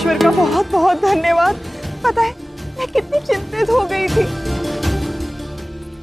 आपका बहुत बहुत धन्यवाद। पता है, मैं कितनी चिंतित हो गई थी।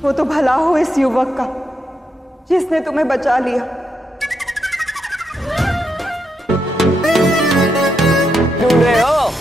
वो तो भला हो इस युवक का, जिसने तुम्हें बचा लिया। ढूंढ रहे हो?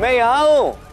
मैं यहाँ हूँ।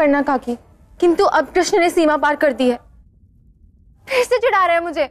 करना काकी। किंतु अब कृष्ण ने सीमा पार कर दी है। फिर से चिढ़ा रहे हैं मुझे।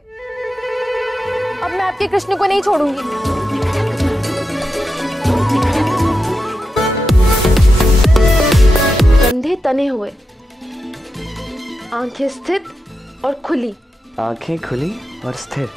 अब मैं आपके कृष्ण को नहीं छोड़ूँगी। कंधे तने हुए। आँखें स्थित और खुली। आँखें खुली और स्थिर।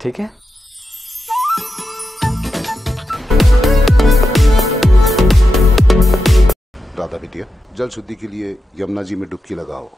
ठीक है? राधा बिटिया जल शुद्धि के लिए यमुना जी में डुबकी लगाओ।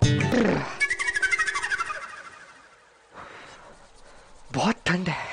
बहुत ठंड है।